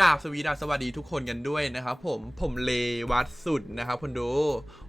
กราบสวีดัสสวัสดีทุกคนกันด้วยนะครับผมผมเลวัดสุดนะครับคุณดู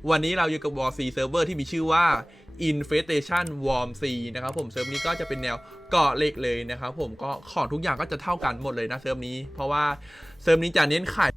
วันนี้เราอยู่กับ War C Server ที่มีชื่อว่า Infestation Warm C นะครับผมเซิร์ฟนี้ก็จะเป็นแนวเกาะเล็กเลยนะครับผมก็ของทุกอย่างก็จะเท่ากันหมดเลยนะเซิร์ฟนี้ เพราะว่าเซิร์ฟนี้จะเน้นขาย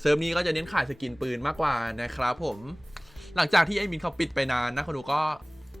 เซิร์ฟนี้ก็จะเน้นขายสกินปืนมากกว่านะครับผมหลังจากที่ไอ้มินเขาปิดไปนานนะคนดูก็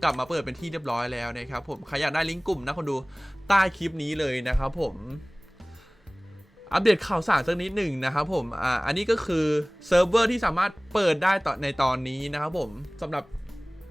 กลับมาเปิดเป็นที่เรียบร้อยแล้วนะครับผมใครอยากได้ลิงก์กลุ่มนะคนดูใต้คลิปนี้เลยนะครับผม อัปเดตข่าวสารสักนิดหนึ่งนะครับผม อ่า อันนี้ก็คือเซิร์ฟเวอร์ที่สามารถเปิดได้ต่อในตอนนี้นะครับผมสำหรับ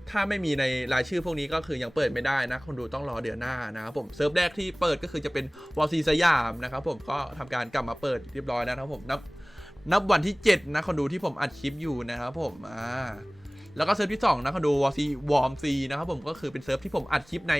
ถ้าไม่มีในรายชื่อพวกนี้ก็คือยังเปิดไม่ได้นะคนดูต้องรอเดือนหน้านะครับผมเซิร์ฟแรกที่เปิดก็คือจะเป็นวอลซีสยามนะครับผมก็ทำการกลับมาเปิดเรียบร้อยแล้วนะครับผมนับนับวันที่ 7 นะคนดูที่ผมอัดคลิปอยู่นะครับผม อ่า แล้วก็เซิร์ฟที่2นะคนดูวอลซีวอร์มซีนะครับผมก็คือเป็นเซิร์ฟที่ผมอัดคลิปใน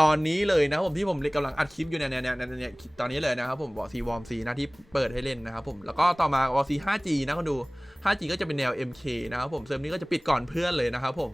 ตอนนี้เลยนะครับผมที่ผมกำลังอัดคลิปอยู่เนี่ยเนี่ยเนี่ยเนี่ยตอนนี้เลยนะครับผมวอลซีวอร์มซีนะที่เปิดให้เล่นนะครับผมแล้วก็ต่อมาวอลซี 5G นะคนดู 5G ก็จะเป็นแนว MK นะครับผมเซิร์ฟนี้ก็จะปิดก่อนเพื่อนเลยนะครับผม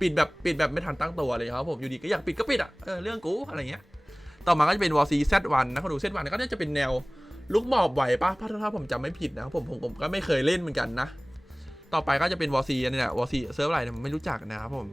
ปิดแบบปิดแบบไม่ทันตั้งตัวเลยครับผมอยู่ดีก็อยากปิดก็ปิดอะเออเรื่องกูอะไรเงี้ยต่อมาก็จะเป็นวอลซี Z1 นะคนดู Z1 ก็จะเป็นแนวลูกหมอบไหวปะถ้าถ้าผมจำไม่ผิดนะครับผมผมผมก็ไม่เคยเล่นเหมือนกันนะ ต่อไปก็จะเป็นวอซีอันนี้เนี่ยวอซีเซิร์ฟอะไรเนี่ยผมไม่รู้จักนะครับผม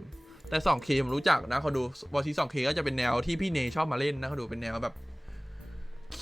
แต่ 2K ผมรู้จักนะเขาดูวอซี 2K ก็จะเป็นแนวที่พี่เนชอบมาเล่นนะเขาดูเป็นแนวแบบ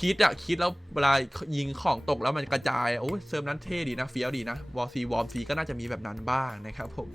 คิดอะคิดแล้วเวลายิงของตกแล้วมันกระจายโอ้ยเซิร์ฟนั้นเท่ดีนะเฟี้ยวดีนะวอซีวอร์มซีก็น่าจะมีแบบนั้นบ้างนะครับผม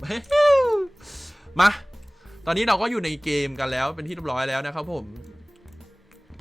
มาตอนนี้เราก็อยู่ในเกมกันแล้วเป็นที่เรียบร้อยแล้วนะครับผม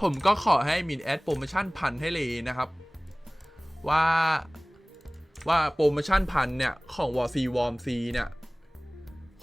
ผมก็ขอให้มินแอดโปรโมชั่นพันให้เลยนะครับ ว่า ว่าโปรโมชั่นพันเนี่ย ของวอร์ซีวอร์มซีเนี่ย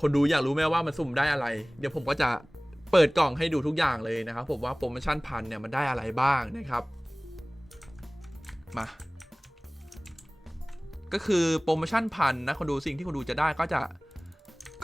คนดูอยากรู้ไหมว่ามันสุ่มได้อะไร เดี๋ยวผมก็จะเปิดกล่องให้ดูทุกอย่างเลยนะครับผมว่าโปรโมชั่นพันเนี่ยมันได้อะไรบ้างนะครับ มา ก็คือโปรโมชั่นพันนะคนดูสิ่งที่คนดูจะได้ก็จะ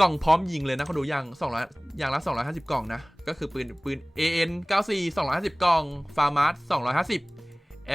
กล่องพร้อมยิงเลยนะคนดูอย่าง200อย่างละ250 กล่องนะ ก็คือปืนปืน AN 94 250 กล่อง f a r m a s 250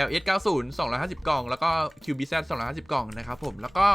LS 90 250 กล่อง แล้วก็ QBZ 250 กล่องนะครับผม แล้วก็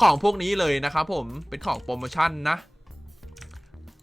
ของพวกนี้เลยนะครับผม เป็นของโปรโมชั่นนะ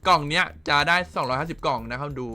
กล่องเนี้ยจะได้ 250 กล่องนะครับดู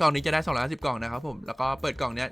กล่องนี้จะได้ 250 กล่องนะครับผม แล้วก็เปิดกล่องเนี้ย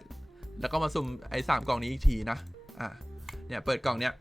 แล้วก็มาสุ่มไอ้สามกล่องนี้อีกทีนะ อ่าเนี่ยเปิดกล่องเนี้ย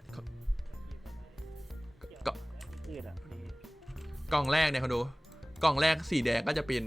กล่องแรกเนี่ยเขาดู กล่องแรกสีแดงก็จะเป็น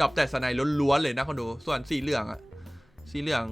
ดอกแต่สไนล้วนๆเลยนะเขาดู ส่วนสีเหลืองอะ สีเหลือง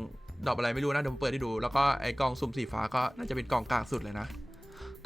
ดอกอะไรไม่รู้นะเดี๋ยวผมเปิดให้ดู แล้วก็ไอ้กล่องสุ่มสีฟ้าก็น่าจะเป็นกล่องกลางสุดเลยนะ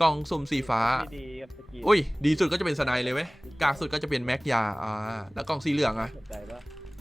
กล่องสุ่มสีฟ้าไม่ดีกับสกีอุ้ย ดีสุดก็จะเป็นสไนเลยเว้ยกลางสุดก็จะเป็นแม็กยา อ่า แล้วกล่องสีเหลืองอะสนใจปะ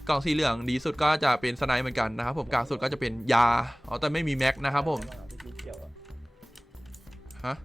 กล่องสีเหลืองดีสุดก็จะเป็นสไนเหมือนกันนะครับผมกลางสุดก็จะเป็นยา อ๋อ แต่ไม่มีแม็กนะครับผมพี่เกี่ยวอะฮะ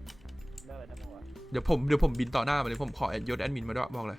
ได้อะไรนะบอกว่าเดี๋ยวผมเดี๋ยวผมบินต่อหน้ามาเลยผมขอยศแอดมินมาด้วยบอกเลย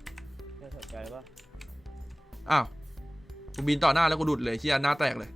ไม่สนใจปะอ้าว กูบินต่อหน้าแล้วกูดุดเลยเชียหน้าแตกเลย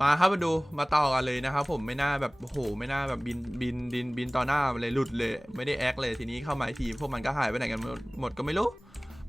มาครับมาดูมาต่อกันเลยนะครับผมไม่น่าแบบโอ้โหไม่น่าแบบบินบินบินบินต่อหน้ามาเลยหลุดเลย ไม่ได้แอคเลยทีนี้เข้ามาทีพวกมันก็หายไปไหนกันหมดหมดก็ไม่รู้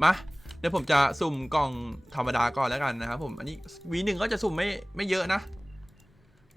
มาเดี๋ยวผมจะสุ่มกล่องธรรมดาก่อนแล้วกันนะครับผมอันนี้วีหนึ่งก็จะสุ่มไม่ไม่เยอะนะ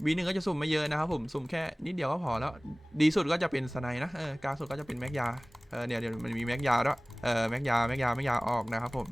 วีหนึ่งก็จะสุ่มไม่เยอะนะครับผมสุ่มแค่นิดเดียวก็พอแล้ว ดีสุดก็จะเป็นสไนนะเออกลางสุดก็จะเป็นแม็กยาเออเนี่ยเดี๋ยวมันมีแม็กยาด้วยเออแม็กยาแม็กยาแม็กยาออกนะครับผม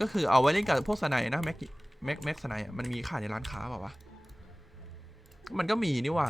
ก็คือเอาไว้เล่นกับพวกสไนนะแม็กแม็กแม็กสไนมันมีขายในร้านค้าเปล่าวะ มันก็มีนี่หว่า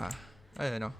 เออเนาะ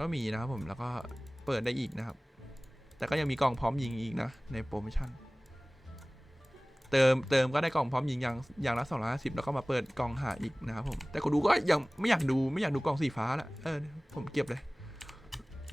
ก็มีนะครับผมแล้วก็เปิดได้อีกนะครับ แต่ก็ยังมีกล่องพร้อมยิงอีกนะ ในโปรโมชั่น เติมเติมก็ได้กล่องพร้อมยิงอย่างอย่างละสองร้อยห้าสิบแล้วก็มาเปิดกล่องหาอีกนะครับผม แต่ก็ดูก็ยังไม่อยากดูไม่อยากดูกล่องสีฟ้าละเออผมเก็บเลย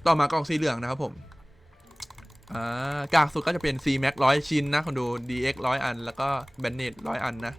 ต่อมากล่องสีเหลืองนะครับผมอ่ากากสุดก็จะเป็น C Max ร้อยชิ้นนะคนดู DX ร้อยอัน แล้วก็แบนเนตร้อยอันนะ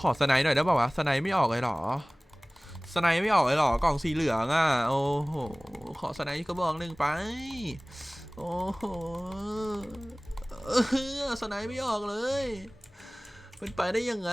ขอสไนด์หน่อยได้ป่าวะสไนด์ไม่ออกเลยหรอสไนด์ไม่ออกเลยหรอกล่องสีเหลืองอะโอ้โหขอสไนด์ก็บอกหนึ่งไป โอ้โหสไนด์ไม่ออกเลยเป็นไปได้ยังไง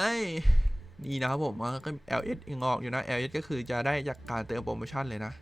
นี่นะครับผมก็ LS ยังออกอยู่นะ LS ก็คือจะได้จากการเติมโปรโมชั่นเลยนะ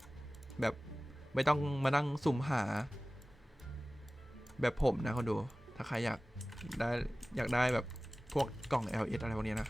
แบบไม่ต้องมานั่งสุ่มหา แบบผมนะคนดู ถ้าใครอยากได้อยากได้แบบพวกกล่อง LS อะไรพวกนี้นะ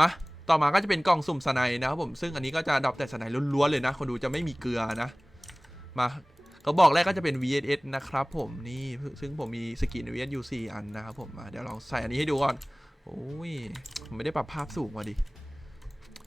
มาต่อมาก็จะเป็นกล่องสุ่มสไนนะครับผมซึ่งอันนี้ก็จะดรอปแต่สไนด์ล้วนๆเลยนะ คนดูจะไม่มีเกลือนะ มาก็บอกแรกก็จะเป็น VSS นะครับผมนี่ซึ่งผมมีสกิน VS อยู่4อันนะครับผมมาเดี๋ยวลองใส่อันนี้ให้ดูก่อนโอ้ยผมไม่ได้ปรับภาพสูงว่ะดิ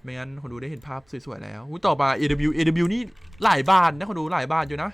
ไม่งั้นคนดูได้เห็นภาพสวยๆแล้วต่อมา AW AW นี่หลายบาทนะคนดูหลายบาทอยู่นะ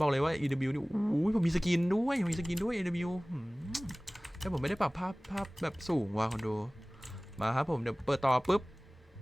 บอกเลยว่า AW นี่โอ้ยผมมีสกินด้วยผมมีสกินด้วย AW แต่ผมไม่ได้ปรับภาพภาพแบบสูงว่ะคนดู มาครับผมเดี๋ยวเปิดต่อปุ๊บ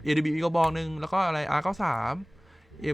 AW อีกกระบอกหนึ่งแล้วก็อะไร R93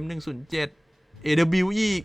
M107 AW อีก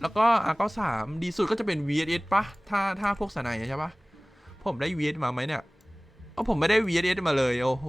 แล้วก็ R93 ดีสุดก็จะเป็น VSS ปะถ้าถ้าพวกสไนใช่ปะผมได้ VS มาไหมเนี่ยเอ้ผมไม่ได้ VSS มาเลยโอ้โห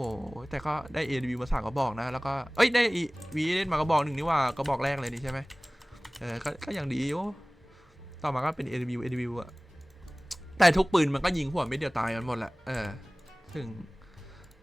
แต่ก็ได้ AW มาสามกระบอกนะ แล้วก็เอ้ยได้ VSS มากระบอกหนึ่งนี่ว่ากระบอกแรกเลยนี่ใช่ไหมเออก็ก็ยังดีอยู่ต่อมาก็เป็น AW AW อะแต่ทุกปืนมันก็ยิงหัวไม่เดียวตายกันหมดแหละเออถึง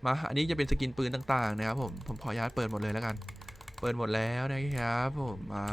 มาอันนี้จะเป็นสกินปืนต่างๆนะครับผมผมขออนุญาตเปิดหมดเลยแล้วกัน เปิดหมดแล้วนะครับผมมา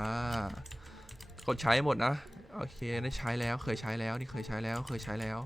กดใช้หมดนะโอเคได้ใช้แล้วเคยใช้แล้วนี่เคยใช้แล้วเคยใช้แล้ว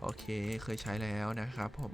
โอเคเคยใช้แล้วนะครับผม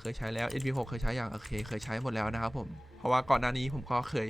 เคยใช้แล้ว SP6 เคยใช้อย่างโอเคเคยใช้หมดแล้วนะครับผมเพราะว่าก่อนหน้านี้ผมก็เคย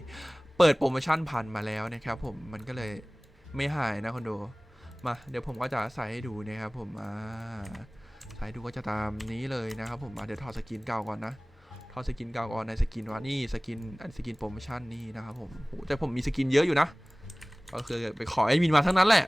เปิดโปรโมชั่นพันมาแล้วนะครับผมมันก็เลยไม่หายนะคนดูมาเดี๋ยวผมก็จะใส่ให้ดูนะครับผมอ่า ส่ให้ดูก็จะตามนี้เลยนะครับผมเดี๋ยวถอดสกินเก่าก่อนนะถอดสกินเก่าก่อนในสกินว่านี่สกินอันสกินโปรโมชั่นนี่นะครับผมโหแต่ผมมีสกินเยอะอยู่นะก็คือไปขอแอดมินมาทั้งนั้นแหละ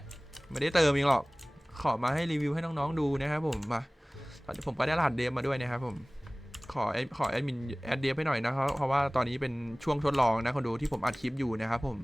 ไม่ได้เติมเองหรอกขอมาให้รีวิวให้น้องๆดูนะครับผมมาตอนนี้ผมก็ได้รหัสเดฟมาด้วยนะครับผมขอแอดขอแอดมินแอดเดฟให้หน่อยนะครับเพราะว่าตอนนี้เป็นช่วงทดลองนะคนดูที่ผมอัดคลิปอยู่นะครับผม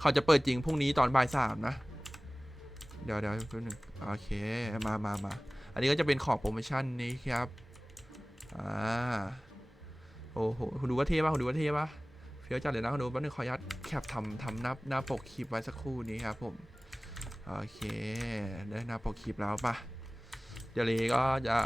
เขาจะเปิดจริงพรุ่งนี้ตอนบ่ายสามนะ เดี๋ยวเดี๋ยวแป๊บนึงโอเคมามามา นนี้ก็จะเป็นขอโปรโมชั่นนี้ครับ อ่า โอ้โหคุณดูว่าเท่ปะคุณดูว่าเท่ปะเฟี้ยวจัดเลยนะคุณดูแป๊บนึงขออนุญาตแคปทำทำหน้าหน้าปกคลิปไว้สักครู่นี้ครับผม โอเค ได้หน้าปกคลิปแล้วปะเดี๋ยวเลยก็จะ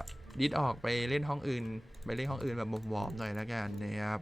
ดิสออกไปเล่นห้องอื่น ไปเล่นห้องอื่นแบบวอร์มๆหน่อยแล้วกันนะครับ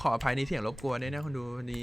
ขออภัยในเสียงรบกวนด้วยนะคุณดูพอดี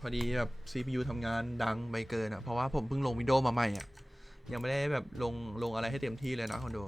พอดีแบบ CPU ทำงานดังไปเกินอะ เพราะว่าผมเพิ่งลงวิดีโอมาใหม่อะ ยังไม่ได้แบบลงลงอะไรให้เต็มที่เลยนะคุณดู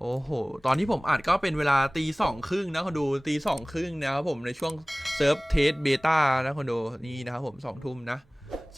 โอ้โห ตอนที่ผมอัดก็เป็นเวลาตีสองครึ่งนะคุณดูตีสองครึ่งนะครับผมในช่วงเซิร์ฟเทสเบต้านะคุณดูนี่นะครับผมสองทุ่มนะ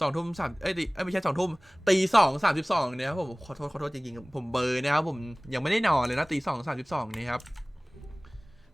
สองทุ่มสามเอ้ยเอ้ยไม่ใช่สองทุ่มตีสองสามสิบสองเนี่ยครับผมขอโทษขอโทษจริงๆผมเบอร์นะครับผมยังไม่ได้นอนเลยนะตีสองสามสิบสองนี่ครับ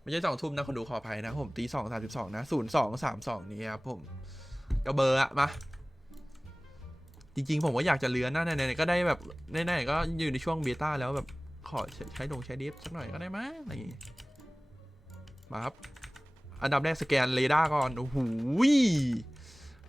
ไม่ใช่สองทุ่มนะคนดูขออภัยนะผมตีสองสามสิบสองนะศูนย์สองสามสองนี่ครับผมก็เบอร์อะมา จริงๆ ผมก็อยากจะเลื้อนนะไหนๆก็ได้แบบไหนๆก็อยู่ในช่วงเบต้าแล้วแบบขอใช้ดงใช้ดิฟสักหน่อยก็ได้มั้ยอะไรอย่างงี้มาครับ อันดับแรกสแกนเรดาร์ก่อน โอ้โห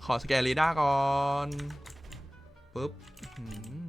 ขอสแกนเรดาร์ก่อนปุ๊บ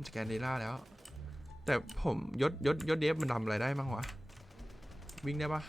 สแกนเรดาร์แล้ว แต่ผมยศยศยศเดฟมันทำอะไรได้บ้างวะ วิ่งได้ปะ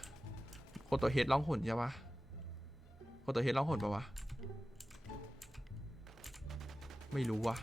โคโตเฮดล่องหนใช่ปะโคโตเฮดล่องหนปะวะ ไม่รู้ว่ะ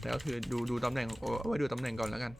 แต่ก็คือดูดูตำแหน่งเอาไว้ดูตำแหน่งก่อนแล้วกัน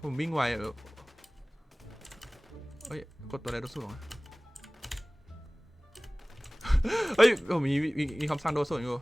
ผมวิ่งไวเออเฮ้ยกดตัวอะไรตัวสูงเฮ้ยผมมีมีมีคำสั่งโดส่วนอยู่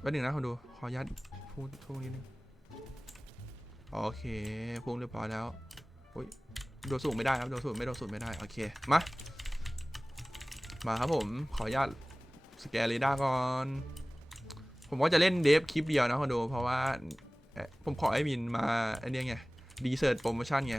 แป๊บหนึ่งนะคนดูขออนุญาตพูดช่วงนิดนึงโอเคพุ่งเรียบร้อยแล้วโอ้ยโดสูงไม่ได้ครับโดสูงไม่โดดสูงไม่ได้โอเคมามาครับผมขออนุญาตสแกนเรดาร์ก่อน ผมก็จะเล่นเดฟคลิปเดียวนะคนดูเพราะว่าผมขอไอ้มินมาไอ้เนี้ยไงดีเซิร์ตโปรโมชั่นไง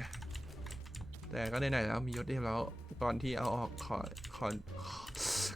แต่ก็ไหนๆแล้วมียศเรียบแล้วตอนที่เอาออกขอขอ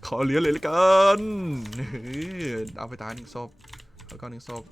ขอเหลือเลยละกันเอาไปตายหนึ่งศพแล้วก็หนึ่งศพ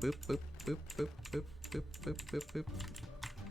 ปึ๊บปึ๊บปึ๊บปึ๊บปึ๊บปึ๊บปึ๊บปึ๊บ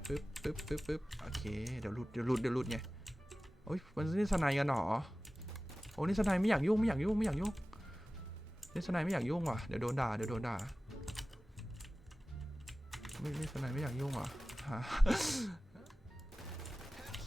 ปึ๊บปึ๊บปึ๊บปึ๊บปึ๊บโอเคเดี๋ยวหลุดเดี๋ยวหลุดเดี๋ยวหลุดไงโอ้ยมันนี่สไนกันหรอโอ้นี่สไนไม่อยากยุ่งไม่อยากยุ่งไม่อยากยุ่ง นี่สไนไม่อยากยุ่งว่ะเดี๋ยวโดนด่าเดี๋ยวโดนด่าไม่นี่สไนไม่อยากยุ่งว่ะ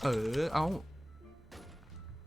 เออเอา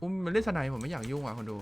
อุ้มมันเล่นสไนผมไม่อยากยุ่งว่ะคนดู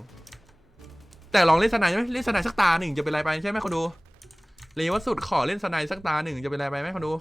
แต่ลองเล่นสไนไหมเล่นสไนสักตาหนึ่งจะเป็นไรไปใช่ไหมคนดูเลวสุดขอเล่นสไนสักตาหนึ่งจะเป็นไรไปไหมคนดู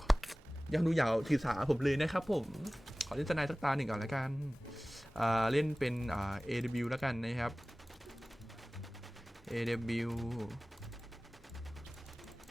ยังดูอยาวถือสาผมเลยนะครับ ผมขอเล่นสไนสักตาหนึ่งก่อนละกันเล่นเป็น AW แล้วกันนะครับ AW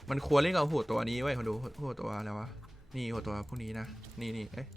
มันควรเล่นกับหัวตัวนี้ไว้คนดูหัวตัวอะไรวะ นี่หัวตัวพวกนี้นะ นี่นี่เอ๊ะ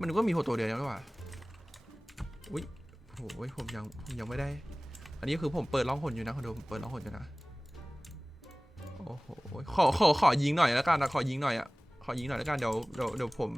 มันก็มีหัวตัวเดียวแล้วหว่าอุ้ยโอ้ยผมยังผมยังไม่ได้ อันนี้คือผมเปิดล่องหนอยู่นะคนดูผมเปิดล่องหนอยู่นะ โอ้โห ขอขอขอยิงหน่อยแล้วกันนะขอยิงหน่อยอะขอยิงหน่อยแล้วกันเดี๋ยวเดี๋ยวเดี๋ยวผม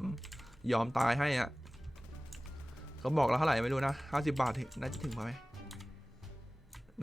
ยอมตายให้อะเขาบอกแล้วเท่าไหร่ไม่รู้นะห้าสิบบาทถึงน่าจะถึงไหม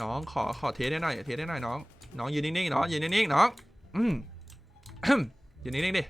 น้องขอขอเทสได้หน่อยเทสได้หน่อยน้องน้องยืนนิ่งๆน้องยืนนิ่งๆน้องอืมยืนนิ่งๆดิ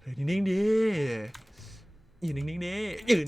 เฮ้ยนิ่งๆดิยืนนิ่งๆดิยืน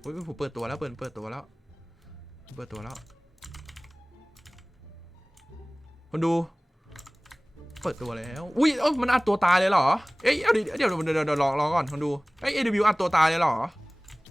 โอ้ยโอ้ยผมเปิดตัวแล้วเปิดเปิดตัวแล้ว เปิดตัวแล้วคนดู เปิดตัวแล้วอุ้ยเอ้ามันอัดตัวตายเลยเหรอเอ้ยเดี๋ยวเดี๋ยวเดี๋ยวเดี๋ยวลองลองก่อนคนดูเอ้ย AW อัดตัวตายเลยเหรอ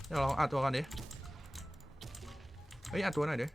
เดี๋ยวลองอัดตัวก่อนดิ เฮ้ยอัดตัวหน่อยเดิ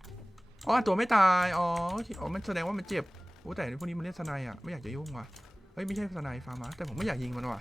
อ๋ออัดตัวไม่ตาย อ๋อที่อ๋อมันแสดงว่ามันเจ็บโอ้แต่พวกนี้มันเล่นสไนอะไม่อยากจะยุ่งว่ะเฮ้ยไม่ใช่สไนฟาร์มาแต่ผมไม่อยากยิงมันว่ะ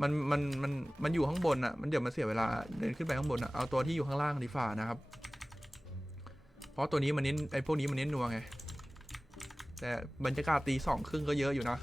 มันมันมันมันอยู่ข้างบนอะมันเดี๋ยวมันเสียเวลาเดินขึ้นไปข้างบนอะเอาตัวที่อยู่ข้างล่างดีฝ่านะครับ เพราะตัวนี้มันเน้นไอ้พวกนี้มันเน้นนัวไงแต่บรรยากาศตีสองครึ่งก็เยอะอยู่นะ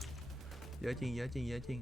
เยอะจริงเยอะจริงเยอะจริง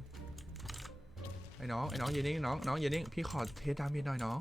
ไอ้น้องไอ้น้องยืนนิ่งน้องน้องยืนนิ่งพี่ขอเทสดาเมจหน่อยน้อง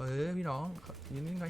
เออพี่น้องยืนนิ่งไว้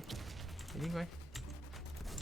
ยืนนิ่งไว้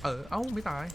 เออเอ้าไม่ตาย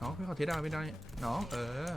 น้องพี่ขอเทดาเมจหน่อยน้องเออ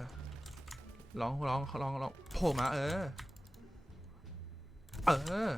ลองลองลองลองโผล่มาเออ เออ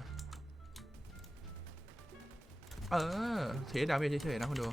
เออเทดาเมจเฉยๆนะคุณดู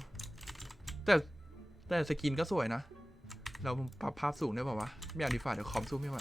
แต่แต่สกินก็สวยนะ เราปรับภาพสูงได้ป่าวะ ไม่อยากดีฝ่าเดี๋ยวคอมสู้ไม่ไหว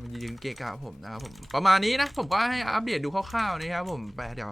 มันยืนเกะกะผมนะครับผมประมาณนี้นะผมก็ให้อัปเดตดูคร่าวๆนะครับผมไปเดี๋ยว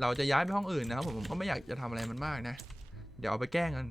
เราจะย้ายไปห้องอื่นนะครับผมผมก็ไม่อยากจะทำอะไรมันมากนะ เดี๋ยวเอาไปแกล้งกัน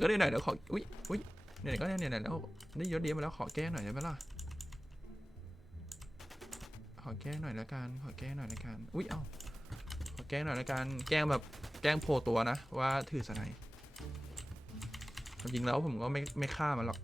ก็ได้หน่อยเดี๋ยวขออุ้ยอุ้ยเนี่ยก็เนี่ยเนี่ยแล้วนี่ยศเดียมาแล้วขอแก้หน่อยได้ไหมล่ะขอแก้หน่อยละกันขอแก้หน่อยละกันอุ้ยเอ้าขอแกล้งหน่อยละกันแกล้งแบบแกล้งโพตัวนะว่าถือสไนความจริงแล้วผมก็ไม่ไม่ฆ่ามันหรอก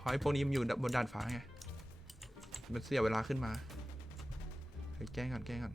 พอ้พวกนี้มันอยู่บนดาดฟ้าไง มันเสียเวลาขึ้นมาเฮ้ยแกล้งก่อนแกล้งก่อน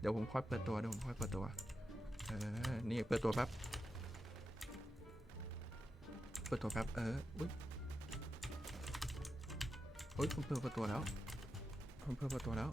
เดี๋ยวผมค่อยเปิดตัวเดี๋ยวผมค่อยเปิดตัว เออ นี่เปิดตัวแป๊บ เปิดตัวแป๊บ เออ อุ้ยอุ้ยผมเปิดประตูแล้ว ผมเปิดประตูแล้ว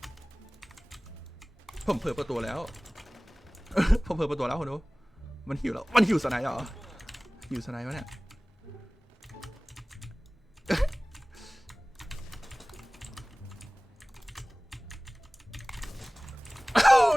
ผมเปิดประตูแล้ว ผมเปิดประตูแล้วคนดูมันหิวแล้ว มันหิวสไนด์เหรอหิวสไนด์วะเนี่ย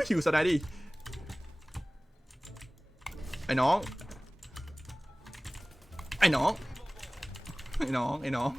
อ้าวหิวสไนด์ดิ ไอ้น้อง ไอ้น้อง ไอ้น้อง ไอ้น้อง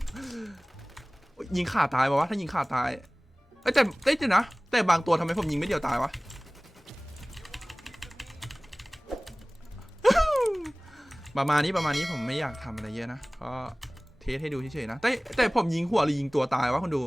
ยิงขาตายปะวะ ถ้ายิงขาตายเอ้แต่เอ้ยเดี๋ยวนะ แต่บางตัวทำไมผมยิงไม่เดียวตายวะ ประมาณนี้ประมาณนี้ผมไม่อยากทำอะไรเยอะนะ ก็เทสให้ดูเฉยๆนะ แต่แต่ผมยิงหัวหรือยิงตัวตายวะคนดู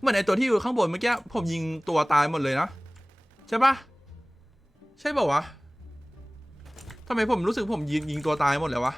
เหมือนไอตัวที่อยู่ข้างบนเมื่อกี้ผมยิงตัวตายหมดเลยนะ ใช่ปะใช่เปล่าวะทำไมผมรู้สึกผมยิงยิงตัวตายหมดเลยวะ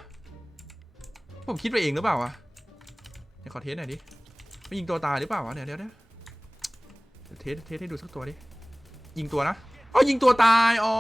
ผมคิดไปเองหรือเปล่าวะเดี๋ยวขอเทสหน่อยดิไม่ยิงตัวตายหรือเปล่าวะเดี๋ยวเดี๋ยวเดี๋ยวเทสเทสให้ดูสักตัวดิ ยิงตัวนะอ๋อยิงตัวตาย อ๋อ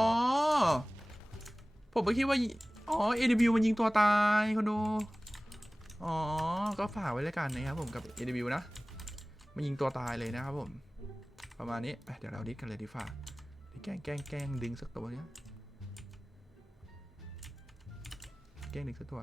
ผมก็คิดว่ายิอ๋อ AW มันยิงตัวตายคนดูอ๋อ ก็ฝากไว้แล้วกันนะครับผมกับ AW นะ มันยิงตัวตายเลยนะครับผม ประมาณนี้ไปเดี๋ยวเราดิสกันเลยดีฝ่าแกล้งแกล้งแกล้งดึงสักตัวเนี้ยแกล้งดึงสักตัว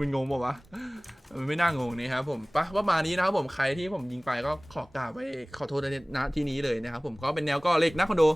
มันงงป่าวะมันไม่น่างงนี่ครับผมปะว่ามานี้นะครับผมใครที่ผมยิงไปก็ขอกราบไว้ขอโทษในณที่นี้เลยนะครับผมก็เป็นแนวก็เล็กนะคนดู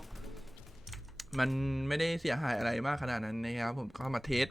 มันไม่ได้เสียหายอะไรมากขนาดนั้นนะครับผมก็มาเทส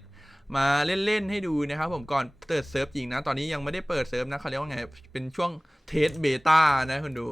มาเล่นๆให้ดูนะครับผมก่อนเปิดเซิร์ฟจริงนะ ตอนนี้ยังไม่ได้เปิดเซิร์ฟนะเขาเรียกว่าไง เป็นช่วงเทสเบต้านะคนดู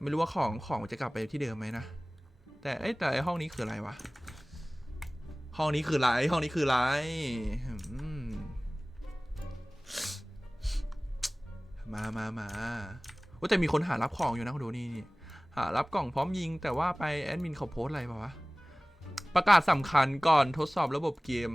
ไม่รู้ว่าของของจะกลับไปที่เดิมไหมนะ แต่เอ้แต่ไอ้ห้องนี้คืออะไรวะ ห้องนี้คืออะไรห้องนี้คืออะไรมามามาโอ้แต่มีคนหารับของอยู่นะคุณดูนี่หารับกล่องพร้อมยิง แต่ว่าไปแอดมินเขาโพสอะไรปล่าวะ ประกาศสำคัญก่อนทดสอบระบบเกม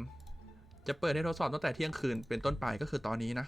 จะเปิดให้ทดสอบตั้งแต่เที่ยงคืนเป็นต้นไปก็คือตอนนี้นะ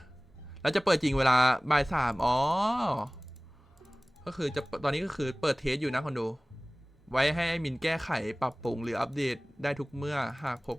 แล้วจะเปิดจริงเวลาบ่ายสามอ๋อ ก็คือจะตอนนี้ก็คือเปิดเทสอยู่นะคนดูไว้ให้แอดมินแก้ไขปรับปรุงหรืออัปเดตได้ทุกเมื่อหากพบ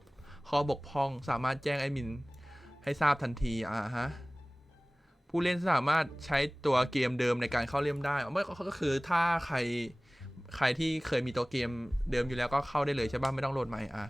ข้อบกพร่องสามารถแจ้งแอดมินให้ทราบทันทีอ่าฮะผู้เล่นสามารถใช้ตัวเกมเดิมในการเข้าเล่นได้ไม่ก็คือถ้าใคร ใครที่เคยมีตัวเกมเดิมอยู่แล้วก็เข้าได้เลยใช่ป่ะไม่ต้องโหลดใหม่อะ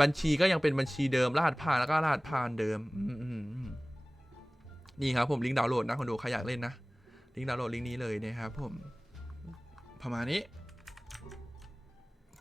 บัญชีก็ยังเป็นบัญชีเดิมรหัสผ่านแล้วก็รหัสผ่านเดิมนี่ครับผมลิงก์ดาวน์โหลดนะคนดูใครอยากเล่นนะลิงก์ดาวน์โหลดลิงก์นี้เลยนะครับผมประมาณนี้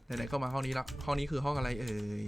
ไหนๆก็มาห้องนี้ละห้องนี้คือห้องอะไรเอ่ย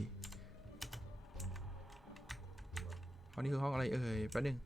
ห้องนี้คือห้องอะไรเอ่ยแป๊บนึง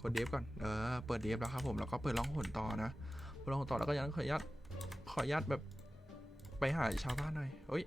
กดเดฟก่อนเออเปิดเดฟแล้วครับผมแล้วก็เปิดร้องหนต่อนะเปิดร้องหนต่อแล้วก็ยังขออนุญาต ขออนุญาตแบบ ไปหาชาวบ้านหน่อยเฮ้ย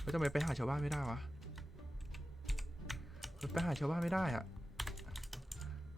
เฮ้ยทำไมไปหาชาวบ้านไม่ได้วะไปหาชาวบ้านไม่ได้อะ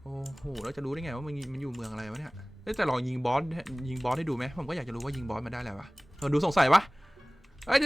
โอ้โหเราจะรู้ได้ไงว่ามันมันอยู่เมืองอะไรวะเนี่ยแต่ลองยิงบอสยิงบอสให้ดูไหมผมก็อยากจะรู้ว่ายิงบอสมาได้อะไรวะเออดูสงสัยปะเอ้ย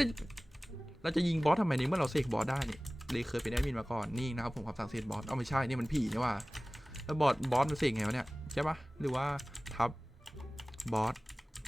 เราจะยิงบอสทำไมนี่เมื่อเราเสกบอสได้นี่เลยเคยเป็นแอดมินมาก่อนนี่นะครับผมคำสั่งเซตบอสเอาไม่ใช่นี่มันผีนี่ว่าแล้วบอสบอสมันเสกไงวะเนี่ยใช่ปะหรือว่า บอส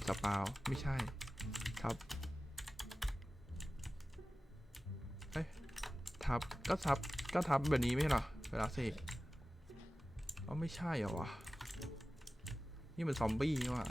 สปาวไม่ใช่ทับเอ้ยทับก็ทับก็ทับแบบนี้ไม่หรอเวลาเสกเอไม่ใช่เหรอวะนี่มันซอมบี้นี่ว่า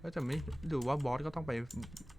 แล้วจะไม่ดูว่าบอสก็ต้องไป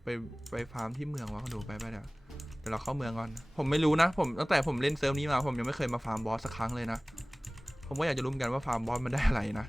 ไปไปฟาร์มที่เมืองวะเขาดูไปไปเดี๋ยวเดี๋ยวเราเข้าเมืองก่อน ผมไม่รู้นะ ผมตั้งแต่ผมเล่นเซิร์ฟนี้มาผมยังไม่เคยมาฟาร์มบอสสักครั้งเลยนะ ผมก็อยากจะรู้เหมือนกันว่าฟาร์มบอสมันได้อะไรนะ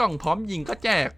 กล่องพร้อมยิงก็แจก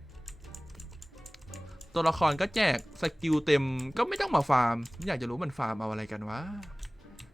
ตัวละครก็แจกสกิลเต็มก็ไม่ต้องมาฟาร์ม อยากจะรู้มันฟาร์มเอาอะไรกันวะ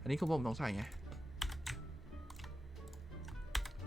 อันนี้คือผมสงสัยไง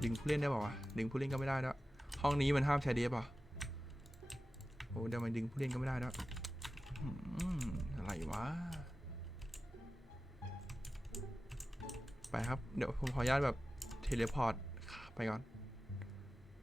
ดึงผู้เล่นได้ป่าวะดึงผู้เล่นก็ไม่ได้แล้วห้องนี้มันห้ามใช้เดฟป่ะโอ้เดี๋ยวมันดึงผู้เล่นก็ไม่ได้แล้วยอืมอะไรวะไปครับ เดี๋ยวผมขออนุญาตแบบ เทเลพอร์ตไปก่อน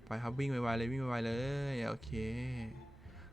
ไปครับวิ่งไวๆเลยวิ่งไวๆเลยโอเค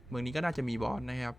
เมืองนี้ก็น่าจะมีบอสนะครับ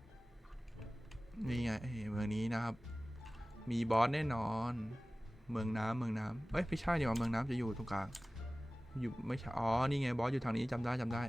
นี่ไงเอ้ยเมืองนี้นะครับ มีบอสแน่นอน เมืองน้ำเมืองน้ำเอ้ยไม่ใช่เดี๋ยวาเมืองน้ำจะอยู่ตรงกลาง อยู่ไม่ใช่อ๋อนี่ไงบอสอยู่ทางนี้จำได้จำได้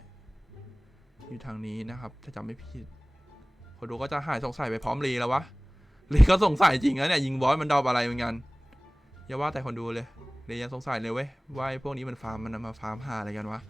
อยู่ทางนี้นะครับ ถ้าจำไม่ผิดคนดูก็จะหายสงสัยไปพร้อมรีแล้ววะรีก็สงสัยจริงนะเนี่ยยิงบอสมันดอบอะไรเหมือนกันอย่าว่าแต่คนดูเลย รียังสงสัยเลยเว้ยว่าพวกนี้มันฟาร์มมันมาฟาร์มหาอะไรกันวะ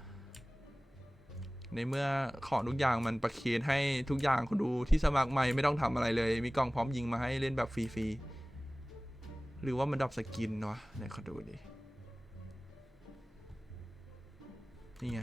ในเมื่อของทุกอย่างมันประเคนให้ทุกอย่างคนดูที่สมัครใหม่ไม่ต้องทำอะไรเลย มีกล่องพร้อมยิงมาให้เล่นแบบฟรีๆหรือว่ามันดรอปสกินวะไหนขอดูดินี่ไง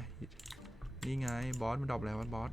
นี่ไงบอสมันดรอปอะไรวะบอส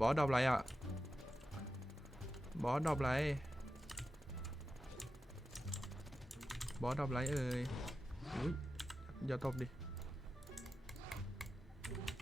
บอสดรอปอะไรอะบอสดรอปอะไร บอสดรอปอะไรเอ่ยอุ้ยอย่าตบดิ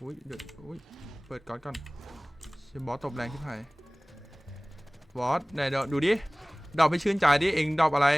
อุ้ยเดี๋ยวอุ้ยเปิดก่อนก่อนเชบอสตบแรงที่ไหนบอสไหนเดี๋ยวดูดิดอปให้ชื่นใจดิเองดอปอะไร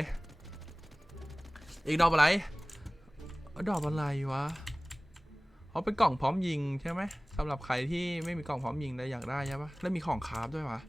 เองดอปอะไรดอปอะไรวะเขาเป็นกล่องพร้อมยิงใช่ไหมสำหรับใครที่ไม่มีกล่องพร้อมยิงแต่อยากได้ใช่ปะแล้วมีของคราฟด้วยวะ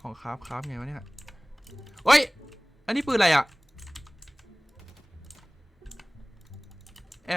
ของคราฟคราฟไงวะเนี่ยเฮ้ยอันนี้ปืนอะไรอะ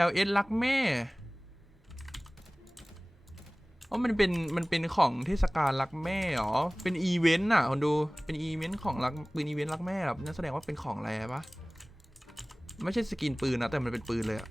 LS รักแม่อ๋อมันเป็น มันเป็นของเทศกาลรักแม่เหรอ เป็นอีเวนต์อะคนดู เป็นอีเวนต์ของรักปืนอีเวนต์รักแม่แบบนั่นแสดงว่าเป็นของอะไรปะไม่ใช่สกินปืนนะแต่มันเป็นปืนเลยอะ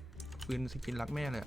ปืนสกินรักแม่เลย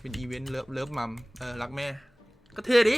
เป็นอีเวนต์เลิฟเลิฟมัมเออรักแม่ ก็เท่ดิ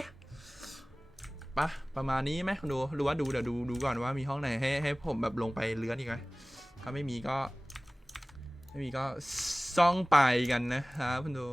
ปะประมาณนี้ไหมดูหรือว่าดูเดี๋ยวดูดูก่อนว่ามีห้องไหนให้ให้ผมแบบลงไปเลื้อนอีกไหมถ้าไม่มีก็ ไม่มีก็ซ่องไปกันนะครับคุณดู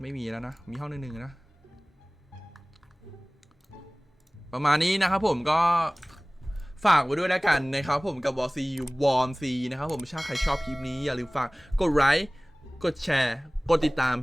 ไม่มีแล้วนะ มีห้องหนึ่งนะ ประมาณนี้นะครับผมก็ฝากไว้ด้วยแล้วกันนะครับผมกับวอซีวอร์มซีนะครับผมถ้าใครชอบคลิปนี้อย่าลืมฝากกดไลค์กดแชร์ กดติดตาม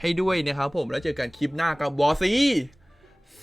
ให้ด้วยนะครับผมแล้วเจอกันคลิปหน้ากับวอซี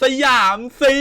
สยามซี